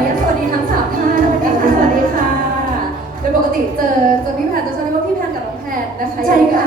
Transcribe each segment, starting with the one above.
ออนุญาตสวัสดีทั้งสามท่านนะคะสวัสดีค่ะ โดยปกติเจอเจอพี่แพนจะชอบเรียกว่าพี่แพนกับน้องแพนนะคะใช่ค่ะ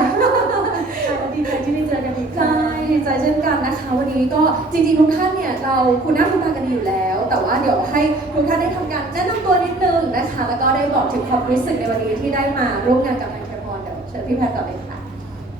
ดีใจที่ได้เจอกันอีกใช่ดีใจเช่นกันนะคะ วันนี้ก็จริงๆทุกท่านเนี่ยเราคุณหน้าคุณตากันดีอยู่แล้ว แต่ว่าเดี๋ยวให้ทุกท่านได้ทำการแนะนำตัวนิดนึงนะคะ แล้วก็ได้บอกถึงความรู้สึกในวันนี้ที่ได้มาร่วมงานกับแพนแคปอนเดี๋ยวเชิญพี่แพนก่อนเลยค่ะ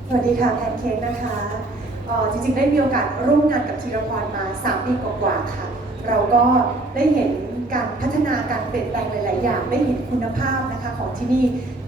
สวัสดีค่ะแพนเค้กนะคะเอ่อจริงๆได้มีโอกาสร่วมงานกับธีรพรมา 3 ปีกว่าๆค่ะ เราก็ได้เห็น การพัฒนาการเปลี่ยนแปลงหลาย ๆ อย่างได้เห็นคุณภาพนะคะของที่นี่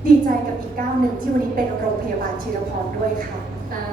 ดีใจกับอีกก้าวหนึ่งที่วันนี้เป็นโรงพยาบาลธีรพรด้วยค่ะอ่า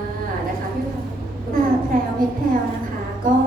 นะคะพี่แพนค่ะแพรวเพชรแพรวนะคะ ก็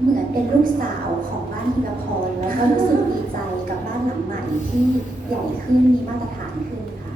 เหมือนเป็นลูกสาวของบ้านธีรพรแล้วก็รู้สึกดีใจกับบ้านหลังใหม่ที่ใหญ่ขึ้นมีมาตรฐานขึ้นค่ะ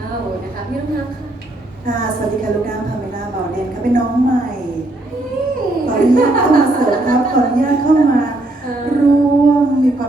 อ้าวนะคะพี่ลูกน้ำค่ะค่ะสวัสดีค่ะลูกน้ำพาเมล่าเบาเดนค่ะเป็นน้องใหม่ขออนุญาตเข้ามาเสริมครับขออนุญาตเข้ามาร่วมมี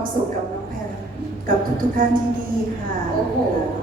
ความสุขกับน้องแพนกับทุกๆท่านที่นี่ค่ะ โอ้โห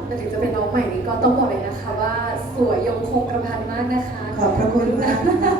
แต่ถึงจะเป็นน้องใหม่นี้ก็ต้องบอกเลยนะคะ ว่าสวยยงคงกระพันมากนะคะ ขอบพระคุณมากค่ะ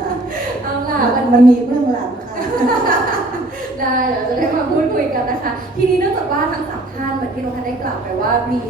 เอาล่ะมัวันนมันมีเบื้องหลังค่ะ ได้เดี๋ยวจะได้มาพูดคุยกันนะคะ ทีนี้เนื่องจากว่าทั้งสามท่านเหมือนที่น้องแพนได้กล่าวไปว่ามี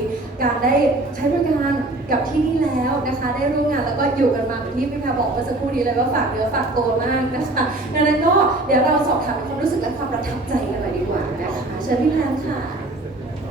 การได้ใช้บริการกับที่นี่แล้วนะคะ ได้ร่วมงานแล้วก็อยู่กันมาเหมือนที่พี่แพรบอกเมื่อสักครู่นี้เลยว่าฝากเนื้อฝากตัวมากนะคะดังนั้นก็เดี๋ยวเราสอบถามความรู้สึกและความประทับใจกันหน่อยดีกว่านะคะเชิญพี่แพนค่ะ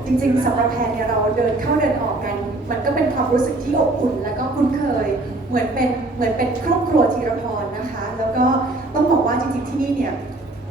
จริงๆสำหรับแพนเนี่ยเราเดินเข้าเดินออกกัน มันก็เป็นความรู้สึกที่อบอุ่น แล้วก็คุ้นเคย เหมือนเป็นเหมือนเป็นครอบครัวธีรพรนะคะ แล้วก็ต้องบอกว่าจริงๆที่นี่เนี่ย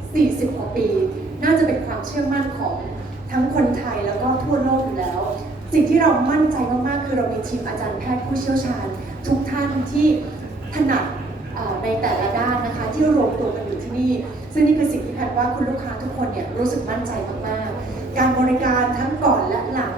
40 กว่าปี น่าจะเป็นความเชื่อมั่นของทั้งคนไทยแล้วก็ทั่วโลกอยู่แล้ว สิ่งที่เรามั่นใจมากๆ คือเรามีทีมอาจารย์แพทย์ผู้เชี่ยวชาญ ทุกท่านที่ถนัดในแต่ละด้านนะคะ ที่รวมตัวกันอยู่ที่นี่ ซึ่งนี่คือสิ่งที่แพทย์ว่าคุณลูกค้า คนเนี่ยรู้สึกมั่นใจมากๆ การบริการทั้งก่อนและหลัง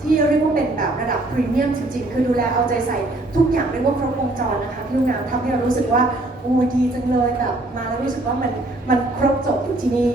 ที่เรียกว่าเป็นแบบระดับพรีเมียมจริงๆ คือดูแลเอาใจใส่ทุกอย่างเรียกว่าครบวงจรนะคะพี่ลูกน้ำทำให้เรารู้สึกว่าโอ้ดีจังเลยแบบมาแล้วรู้สึกว่ามันมันครบจบอยู่ที่นี่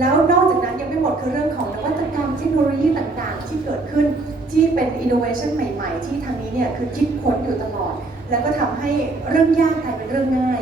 แล้วนอกจากนั้นยังไม่หมดคือเรื่องของนวัตกรรมเทคโนโลยีต่างๆ ที่เกิดขึ้นที่เป็น innovation ใหม่ๆ ที่ทางนี้เนี่ยคือคิดค้นอยู่ตลอด แล้วก็ทำให้เรื่องยากกลายเป็นเรื่องง่าย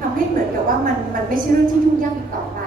ทำให้เหมือนกับว่ามันมันไม่ใช่เรื่องที่ยุ่งยากอีกต่อไป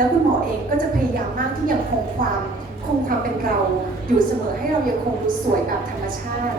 แล้วคุณหมอเองก็จะพยายามมากที่ยังคงความคงความเป็นเรา อยู่เสมอให้เรายังคงดูสวยแบบธรรมชาติ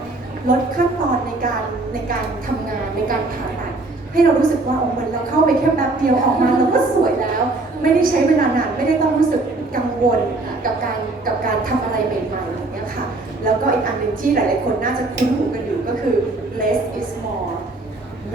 ลดขั้นตอนในการในการทำงานในการผ่าตัดให้เรารู้สึกว่าโอ้เหมือนเราเข้าไปแค่แป๊บเดียวออกมาเราก็สวยแล้ว ไม่ได้ใช้เวลานานไม่ได้ต้องรู้สึกกังวลกับการกับการทำอะไรใหม่ๆอย่างเงี้ยค่ะแล้วก็อีกอันหนึ่งที่หลายๆคนน่าจะคุ้นหูกันอยู่ก็คือ less is more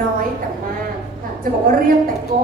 น้อยแต่มาก จะบอกว่าเรียบแต่โก้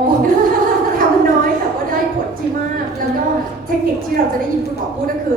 ได้ผลที่มาก แล้วก็เทคนิคที่เราจะได้ยินคุณหมอพูดก็คือ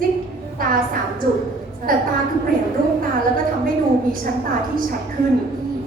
จิ๊กตาสามจุด แต่ตาคือเปลี่ยนรูปตาแล้วก็ทำให้ดูมีชั้นตาที่ชัดขึ้น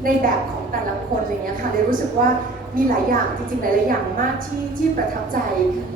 ในแบบของแต่ละคนอะไรเงี้ยค่ะเลยรู้สึกว่ามีหลายอย่างจริงๆหลายๆอย่างมากที่ที่ประทับใจ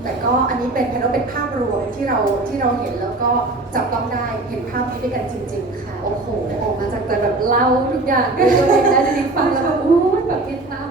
แต่ก็อันนี้เป็นแค่ว่าเป็นภาพรวมที่เราที่เราเห็นแล้วก็จับต้องได้เห็นภาพนี้ด้วยกันจริง ๆ ค่ะ โอ้โหออกมาจากแต่แบบเล่าทุกอย่างด้วยตัวเองได้จริงๆฟังแล้วแบบอู้แบบติดตาพ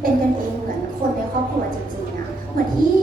เป็นกันเองเหมือนคนในครอบครัวจริงๆอะเหมือนที่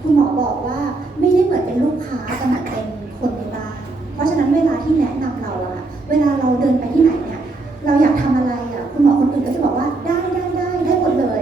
คุณหมอบอกว่าไม่ได้เหมือนเป็นลูกค้าแต่เหมือนเป็นคนในบ้านเพราะฉะนั้นเวลาที่แนะนำเราอะเวลาเราเดินไปที่ไหนเนี่ยเราอยากทำอะไรอะคุณหมอคนอื่นก็จะบอกว่าได้ได้ได้ได้หมดเลย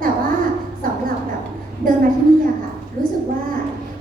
แต่ว่าสำหรับแบบเดินมาที่นี่อะค่ะ รู้สึกว่า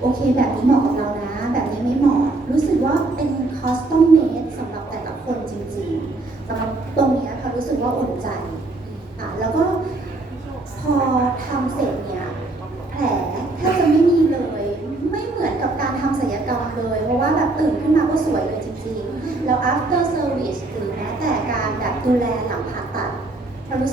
โอเคแบบนี้เหมาะกับเรานะ แบบนี้ไม่เหมาะรู้สึกว่าเป็นคอสตอมเมดสำหรับแต่ละคนจริงๆสำหรับตรงนี้ค่ะรู้สึกว่าอุ่นใจ แล้วก็พอ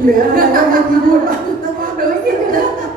เหลืออะไรก็ให้พี่พูดบ้างหรือไม่คิดถึง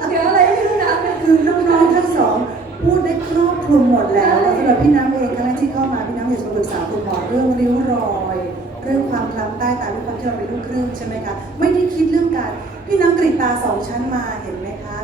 เดี๋ยวอะไรให้พี่น้ำเนี่ยคือน้องๆทั้งสองพูดได้ครอบคลุมหมดแล้วแล้วสำหรับพี่น้ำเองครั้งแรกที่เข้ามาพี่น้ำอยากจะปรึกษาคุณหมอเรื่องริ้วรอยเรื่องความคล้ำใต้ตาด้วยความที่เราเป็นลูกครึ่งใช่ไหมคะไม่ได้คิดเรื่องการพี่น้ำกรีดตาสองชั้นมาเห็นไหมคะ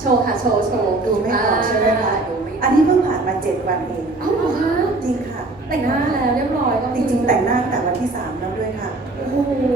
โชว์ค่ะโชว์โชว์ดูไม่ออกใช่ไหมคะอันนี้เพิ่งผ่านมาเจ็ดวันเองอ้าเหรอคะจริงค่ะ แต่งหน้าแล้วเรียบร้อยก็จริงๆ แต่งหน้าตั้งแต่วันที่3แล้ว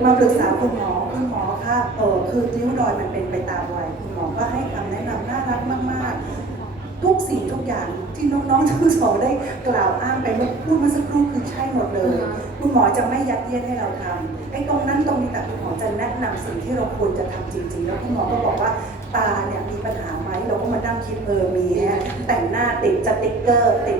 มาปรึกษาคุณหมอคุณหมอค่ะเออคือริ้วรอยมันเป็นไปตามวัยคุณหมอก็ให้คำแนะนำน่ารักมากๆ ทุกสิ่งทุกอย่างที่น้องๆทั้งสองได้กล่าวอ้างไปเมื่อพูดเมื่อสักครู่คือใช่หมดเลย คุณหมอจะไม่ยัดเยียดให้เราทำไอ้ตรงนั้นตรงนี้แต่คุณหมอจะแนะนำสิ่งที่เราควรจะทำจริง ๆ แล้วคุณหมอก็บอกว่าตาเนี่ยมีปัญหาไหมเราก็มานั่งคิดเออมีฮะแต่งหน้าติดสติ๊กเกอร์ ติด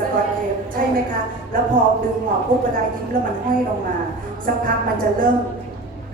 สกอตเทปใช่ไหมคะ แล้วพอดึงหัวปุ๊บกระดายิ้มแล้วมันห้อยลงมาสักพักมันจะเริ่ม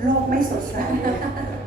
โลกไม่สดใส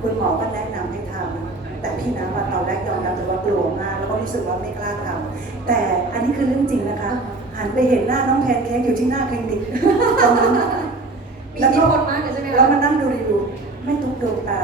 คุณหมอก็แนะนำให้ทำแต่พี่น้ำว่าตอนแรกยอมรับเลยว่ากลัวมาก แล้วก็รู้สึกว่าไม่กล้าทำแต่อันนี้คือเรื่องจริงนะคะ หันไปเห็นหน้าน้องแพนเค้กอยู่ที่หน้าคลินิกตอนนั้นมีอิทธิพลมากเลยใช่ไหมคะแล้วมานั่งดูรีวิวแม่ตุ๊กดวงตา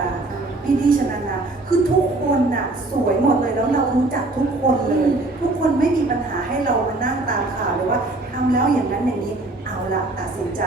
พี่ดีชนะนะคือทุกคนน่ะสวยหมดเลยแล้วเรารู้จักทุกคนเลย ทุกคนไม่มีปัญหาให้เรามานั่งตามข่าวเลยว่าทำแล้วอย่างนั้นอย่างนี้เอาละตัดสินใจ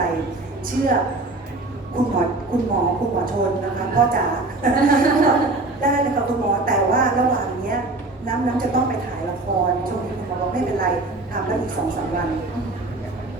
เชื่อคุณหมอ คุณหมอคุณหมอชนนะคะพ่อจ๋าได้เลยค่ะคุณหมอแต่ว่าระหว่างเนี้ยน้ำน้ำจะต้องไปถ่ายละครช่วงนี้คุณหมอบอกไม่เป็นไรทำแล้วอีกสองสามวัน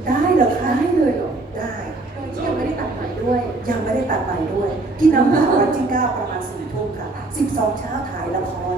ได้เหรอคะได้เลยเหรอได้โดยที่ยังไม่ได้ตัดใหม่ด้วย ยังไม่ได้ตัดใหม่ด้วยที่น้ำผ่าวันที่9ประมาณสี่ทุ่มค่ะ12เช้าถ่ายละคร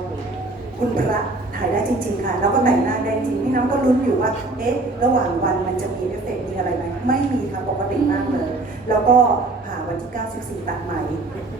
คุณพระถ่ายได้จริง ๆ ค่ะ แล้วก็แต่งหน้าได้จริงพี่น้ำก็ลุ้นอยู่ว่าเอ๊ะระหว่างวันมันจะมีเอฟเฟกต์มีอะไรไหมไม่มีค่ะปกติมากเลย แล้วก็ผ่า วันที่ 9 14 ตัดใหม่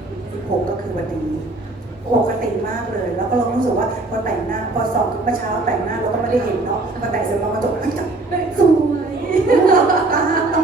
16 ก็คือวันนี้ปกติมากเลย แล้วก็เรารู้สึกว่าพอแต่งหน้าพอสอบทุกเช้าแต่งหน้าเราก็ไม่ได้เห็นเนาะพอแต่งเสร็จเราก็จบเฮ้ยจับสวยตาโต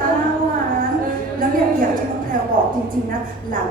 ตาหวานแล้วเนี่ยอย่างที่น้องแพรวบอกจริง ๆ นะ หลัง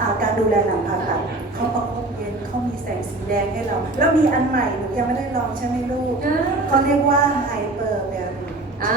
อ่าการดูแลหลังผ่าตัดเขาประคบเย็นเขามีแสงสีแดงให้เรา แล้วมีอันใหม่หนูยังไม่ได้ลองใช่ไหมลูกอ่าเขาเรียกว่าไฮเปอร์แบรีอ่า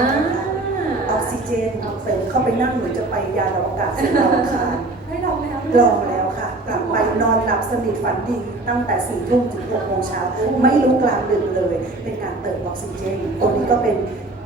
ออกซิเจนเสริมเข้าไปนั่งเหมือนจะไปยานอวกาศสู่ดาวอังคารได้ลองไหมคะลองแล้วค่ะ กลับไปนอนหลับสนิทฝันดีตั้งแต่4ี่ทุ่มถึง6โมงเช้าไม่รู้กลางดึกเลย เป็นการเติมออกซิเจนตัวนี้ก็เป็น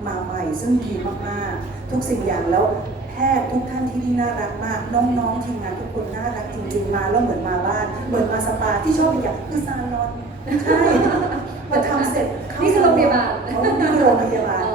มาใหม่ซึ่งดีมากๆ ทุกสิ่งอย่างแล้วแพทย์ทุกท่านที่นี่น่ารักมาก น้องๆทีมงานทุกคนน่ารักจริงๆมาแล้วเหมือนมาบ้าน เหมือนมาสปาที่ชอบอีกอย่างคือซาลอนใช่มาทำเสร็จเข้นี่คือโรงพยาบาลอ๋อนี่คือโรงพยาบาลอ๋อ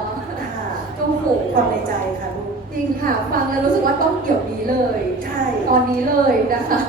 ค่ะ โอ้โหความในใจค่ะลูกจริงค่ะฟังแล้วรู้สึกว่าต้องเดี๋ยวนี้เลย ใช่ตอนนี้เลยนะคะ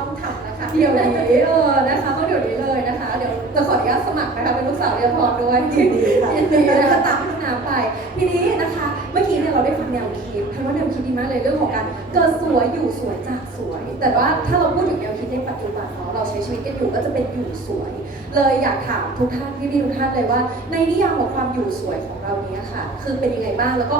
ต้องทำนะคะเดี๋ยวนี้เออนะคะต้องเดี๋ยวนี้เลยนะคะ เดี๋ยวจะขออนุญาตสมัครนะคะเป็นลูกสาวเรียนพรด้วยยินดีค่ะยินดีนะคะตามพี่น้ำไปทีนี้นะคะ เมื่อกี้เนี่ยเราได้ฟังแนวคิดเพราะว่าแนวคิดดีมากเลยเรื่องของการเกิดสวยอยู่สวยจากสวย แต่ว่าถ้าเราพูดถึงแนวคิดในปัจจุบันเนาะเราใช้ชีวิตกันอยู่ก็จะเป็นอยู่สวย เลยอยากถามทุกท่านพี่ๆทุกท่านเลยว่า ในนิยามของความอยู่สวยของเราเนี้ยค่ะ คือเป็นยังไงบ้างแล้วก็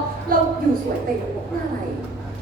เราอยู่สวยไปกับเพื่ออะไร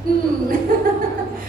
อืม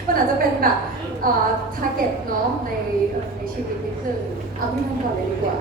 มันอาจจะเป็นแบบเอ่อ target เนาะในในชีวิตนิดนึงเอาพี่ทำก่อนเลยดีกว่า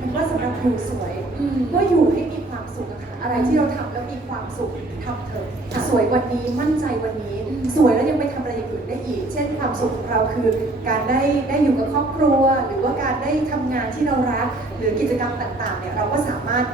มันว่าสำหรับอยู่สวยอืมก็อยู่ให้มีความสุขอะค่ะอะไรที่เราทำแล้วมี ความสุขทำเถอะค่ะสวยวันนี้มั่นใจวันนี้อืมสวยแล้วยังไปทำอะไรอย่างอื่นได้อีก เช่นความสุขของเราคือ การได้ได้อยู่กับครอบครัว หรือว่าการได้ทำงานที่เรารัก หรือกิจกรรมต่างๆเนี่ยเราก็สามารถ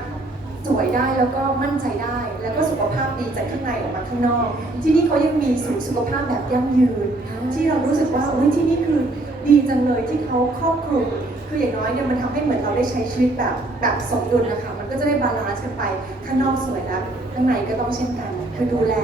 สวยได้แล้วก็มั่นใจได้ แล้วก็สุขภาพดีจากข้างในออกมาข้างนอก ที่นี่เขายังมีศูนย์สุขภาพแบบยั่งยืน ที่เรารู้สึกว่าอุ้ยที่นี่คือดีจังเลยที่เขาครอบคลุมคืออย่างน้อยเนี่ยมันทำให้เหมือนเราได้ใช้ชีวิตแบบแบบสมดุลนะคะ มันก็จะได้บาลานซ์กันไป ข้างนอกสวยแล้วข้างในก็ต้องเช่นกัน คือดูแล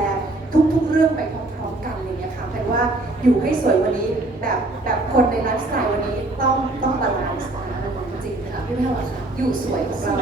ทุกๆเรื่องไปพร้อมๆกันอะไรเงี้ยค่ะแปลว่าอยู่ให้สวยวันนี้แบบแบบคนในไลฟ์สไตล์วันนี้ต้องต้องบาลานซ์นะคะจริงค่ะพี่แม่ว่าค่ะอยู่สวยของเรา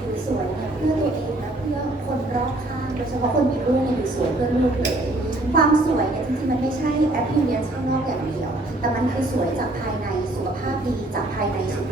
อยู่สวยเพื่อตัวเองและเพื่อคนรอบข้างโดยเฉพาะคนมีลูกเนี่ยอยู่สวยเพื่อลูกเลยความสวยเนี่ยจริงๆมันไม่ใช่ appearance ข้างนอกอย่างเดียว แต่มันคือสวยจากภายในสุขภาพดีจากภายในสู่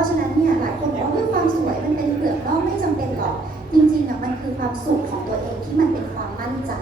ราะฉะนั้นเนี่ยหลายคนบอกว่าเฮ้ยความสวยมันเป็นเปลือกนอกไม่จำเป็นหรอก จริงๆอะมันคือความสุขของตัวเองที่มันเป็นความมั่นใจ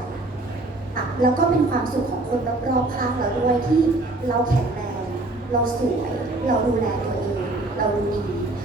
อะแล้วก็เป็นความสุขของคนรอบๆข้างเราด้วยที่เราแข็งแรงเราสวยเราดูแลตัวเอง เราดูดี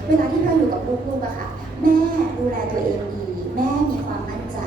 เวลาที่เราอยู่กับลูกๆอะค่ะ แม่ดูแลตัวเองดี แม่มีความมั่นใจ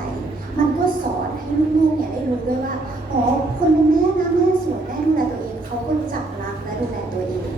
มันก็สอนให้ลูกๆเนี่ยได้รู้ด้วยว่าอ๋อคนเป็นแม่นะแม่สวยแม่ดูแลตัวเองเขาก็จักรักและดูแลตัวเอง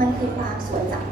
มันคือความสวยจาก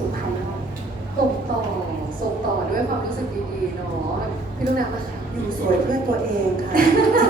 สู่ภายนอกส่งต่อส่งต่อด้วยความรู้สึกดีๆเนาะพี่ลูกน้ำนะคะอยู่สวยเพื่อตัวเองค่ะ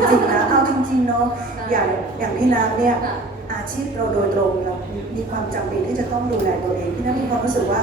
จริงๆนะเอาจริงๆเนาะอย่างอย่างพี่น้ำเนี่ยค่ะอาชีพเราโดยตรงเรามีความจำเป็นที่จะต้องดูแลตัวเองพี่น้ำมีความรู้สึกว่า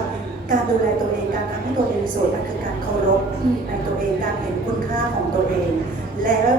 การดูแลตัวเองการทำให้ตัวเองสวยมันคือการเคารพในตัวเองการเห็นคุณค่าของตัวเอง แล้ว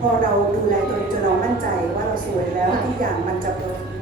พอเราดูแลตัวเองจนเรามั่นใจว่าเราสวยแล้วทุกอย่างมันจะ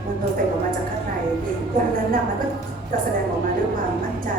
มันเพอร์เฟกออกมาจากข้างในตรงนั้นน่ะมันก็จะแสดงออกมาด้วยความมั่นใจ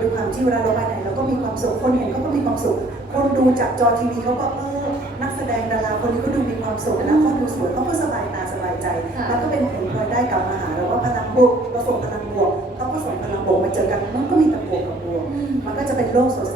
ด้วยความที่เวลาเราไปไหนเราก็มีความสุขคนเห็นเขาก็มีความสุข คนดูจากจอทีวีเขาก็เออนักแสดงดาราคนนี้ก็ดูมีความสุขนะเขาดูสวยเขาก็สบายตาสบายใจค่ะแล้วก็เป็นผลพลอยได้กลับมาหาเราว่าพลังบวกเราส่งพลังบวกเขาก็ส่งพลังบวกมาเจอกันมันก็มีแต่บวกกับบวกมันก็จะเป็นโลกสดใ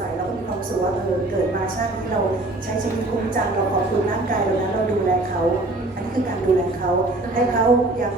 สเราก็มีความรู้สึกว่าเออเกิดมาชาตินี้เราใช้ชีวิตคุ้มจังเราขอบคุณร่างกายเรานะเราดูแลเขา อันนี้คือการดูแลเขาให้เขายัง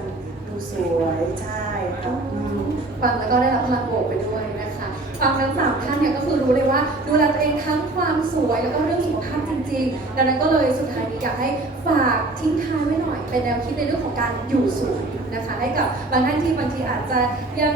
ดูสวยใช่ครับอืมฟังแล้วก็ได้รับพลังบวกไปด้วยนะคะฟังทั้งสามท่านเนี่ยก็คือรู้เลยว่าดูแลตัวเองทั้งความสวยแล้วก็เรื่องสุขภาพจริงๆดังนั้นก็เลยสุดท้ายนี้อยากให้ฝากทิ้งท้ายไว้หน่อย เป็นแนวคิดในเรื่องของการอยู่สวยนะคะให้กับบางท่านที่บางทีอาจจะยัง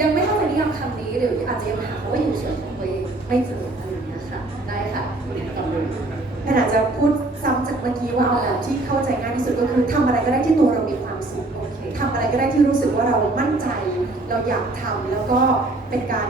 ยังไม่เข้าใจนิยามคำนี้หรืออาจจะยังหาว่าอยู่สวยของตัวเองไม่เจอ ค่ะคุณก่อนเลยขนาดจะพูดซ้ำจากเมื่อกี้ว่าเอาแบบที่เข้าใจง่ายที่สุดก็คือทำอะไรก็ได้ที่ตัวเรามีความสุขโอเคทำอะไรก็ได้ที่รู้สึกว่าเรามั่นใจ เราอยากทำแล้วก็เป็นการ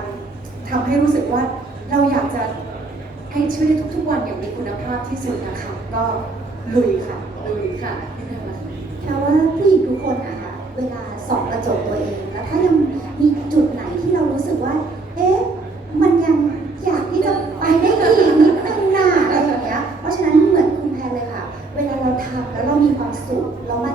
ทำให้รู้สึกว่าเราอยากจะให้ชีวิตทุกๆวันอย่างมีคุณภาพที่สุดนะคะก็ลุยค่ะลุยค่ะพี่นาละค่ะแปลว่าผู้หญิงทุกคน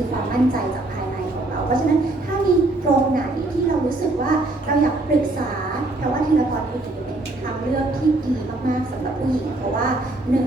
คือความมั่นใจจากภายในของเรา เพราะฉะนั้นถ้ามีตรงไหนที่เรารู้สึกว่าเราอยากปรึกษาแต่ว่าทีละพรผู้หญิงเป็นทางเลือกที่ดีมากๆสำหรับผู้หญิง เพราะว่าหนึ่ง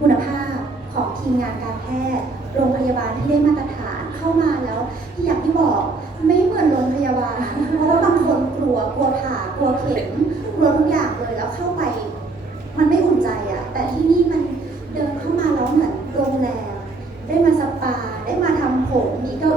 คุณภาพ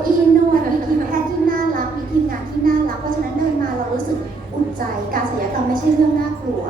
อี้นวดมีทีมแพทย์ที่น่ารักมีทีมงานที่น่ารัก เพราะฉะนั้นเดินมาเรารู้สึกอุ่นใจ การศัลยกรรมไม่ใช่เรื่องน่ากลัว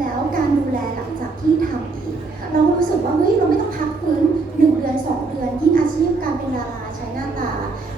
แล้วการดูแลหลังจากที่ทำอีก เรารู้สึกว่าเฮ้ยเราไม่ต้องพักฟื้นหนึ่งเดือนสองเดือนยิ่งอาชีพการเป็นดาราใช้หน้าตา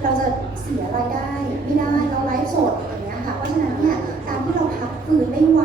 เราจะเสียรายได้ไม่ได้เราไลฟ์สดอย่างเงี้ยค่ะเพราะฉะนั้นเนี่ยการที่เราพักฟื้นได้ไว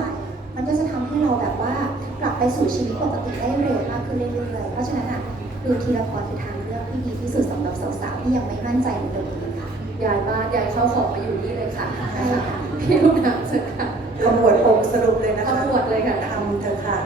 มันก็จะทำให้เราแบบว่ากลับไปสู่ชีวิตปกติได้เร็วมากขึ้นเรื่อยๆเพราะฉะนั้นอะคือทีละพรคือทางเลือก ที่ดีที่สุดสำหรับสาวๆที่ยังไม่มั่นใจในตัวเองค่ะย้ายบ้านย้ายเข้าของมาอยู่นี่เลยค่ะใช่ค่ะพี่ลูกน้ำเชิญค่ะขมวดองค์สรุปเลยนะคะขมวดเลยค่ะทำเถอะค่ะ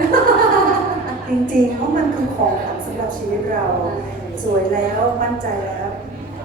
จริงๆเพราะมันคือของขวัญสำหรับชีวิตเรา สวยแล้วมั่นใจแล้ว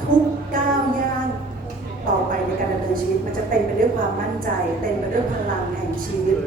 ทุกก้าวย่างต่อไปในการดำเนินชีวิต มันจะเต็มไปด้วยความมั่นใจ เต็มไปด้วยพลังแห่งชีวิต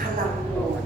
พลังโลด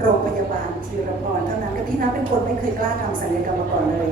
โรงพยาบาลทีรพรเท่านั้นกับพี่นะเป็นคนไม่เคยกล้าทำศัลยกรรมมาก่อนเลย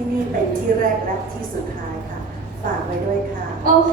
ที่นี่เป็นที่แรกและที่สุดท้ายค่ะ ฝากไว้ด้วยค่ะ โอ้โห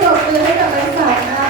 ปรบมือให้กับนักศึมากนะคะ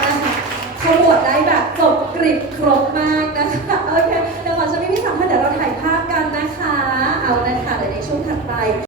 ขบวดได้แบบจบกริบครบมากนะคะ โอเคแต่ก่อนจะไม่พี่สัมพันธ์เดี๋ยวเราถ่ายภาพกันนะคะ เอานะคะในช่วงถัดไป